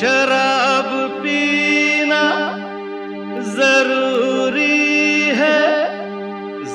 शराब पीना ज़रूरी है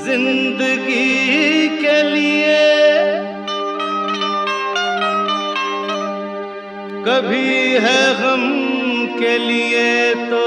ज़िंदगी के लिए। कभी है गम के लिए तो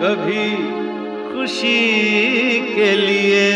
कभी खुशी के लिए।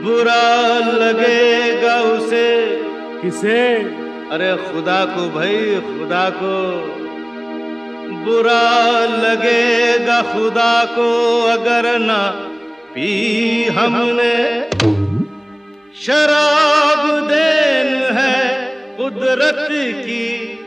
बुरा लगेगा उसे किसे? अरे खुदा को भाई, खुदा को। बुरा लगेगा खुदा को अगर ना पी हमने। शराब देन है कुदरत की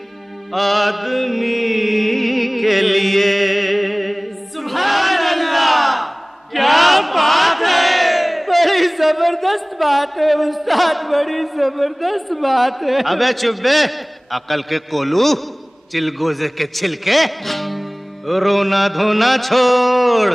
आदमी। ज़बरदस्त बात है, उस्ताद, बड़ी ज़बरदस्त बात है। अबे चुप बे अकल के कोलू, चिलगोजे के छिलके, रोना धोना छोड़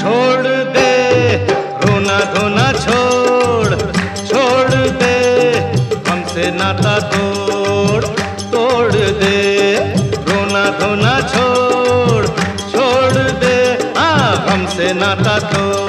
छोड़ दे, रोना धोना छोड़ छोड़ दे, हमसे नाता तोड़ तोड़ दे, रोना धोना छोड़ छोड़ दे हाँ हमसे नाता तोड़।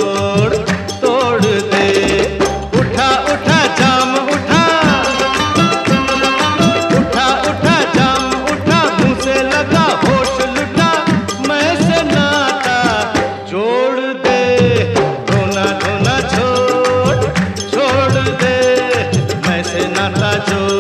नाता जोड़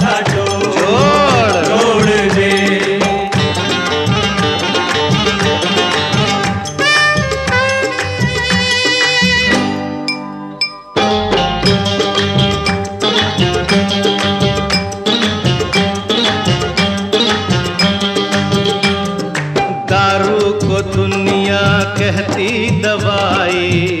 कहती दवाई।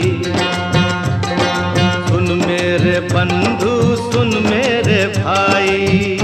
सुन मेरे बंधु, सुन मेरे भाई।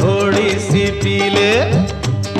थोड़ी सी पीले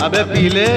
अबे पीले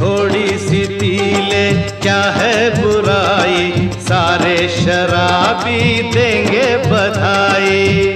थोड़ी सी पीले क्या है बुराई? सारे शराबी देंगे बधाई।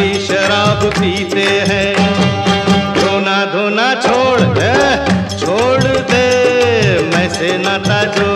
खाली शराब पीते हैं। धोना धोना छोड़ छोड़ दे मैं से नाता जोड़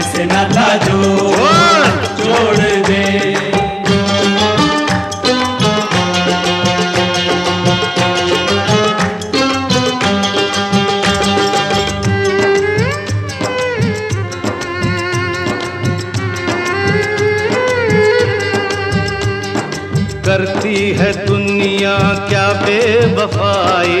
करती है दुनिया क्या बेवफाई?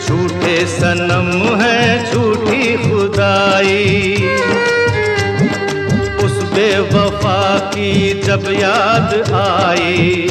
झूठे सनम है झूठी खुदाई। उस बेवफा की जब याद आई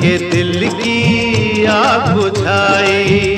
के दिल की आग बुझाई।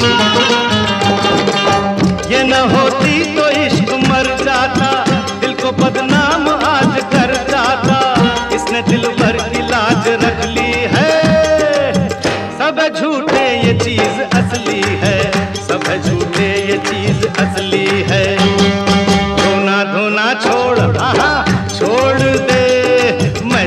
ये न होती तो इश्क मर जाता, दिल को बदनाम आज कर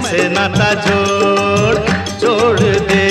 से नाता जोड़ छोड़ दे।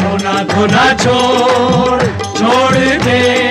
धोना धोना छोड़ छोड़ दे।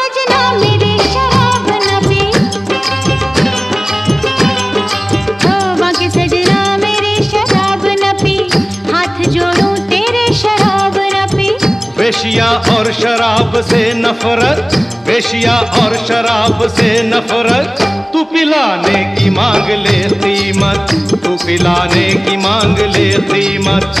शराब से नफरत वेशिया और शराब से नफरत। तू पिलाने की मांग ले कीमत तू पिलाने की मांग ले कीमत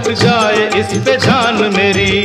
लुट जाए इस पे जान मेरी।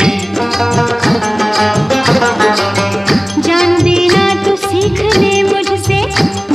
जान देना तू सीख ले मुझसे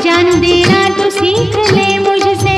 जान देना तू सीख ले मुझसे।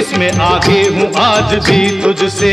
इसमें आगे हूँ आज भी तुझसे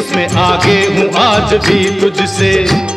इसमें आगे हूँ आज भी तुझसे।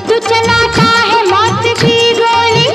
तू चलाता है मौत की गोली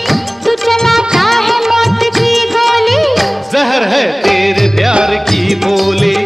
तू चलाता है मौत की गोली। जहर है तेरे प्यार की बोली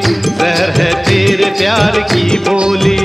प्यार की बोली।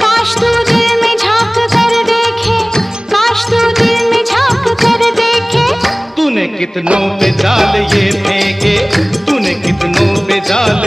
काश तू दिल में झाँक कर देखे काश तू दिल में झाँक कर देखे। तूने कितनों पे जाल ये फेंके तूने कितनों पे जाल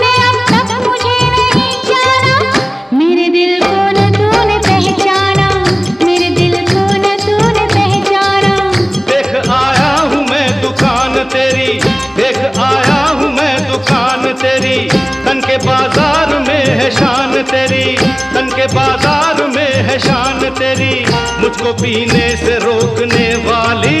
तेरी, देख आया हूँ मैं दुकान तेरी। तन के बाज़ार में है शान तेरी तन के बाज़ार में है शान तेरी। मुझको पीने से रोकने वाली,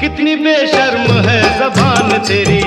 कितनी बेशर्म है जबान तेरी।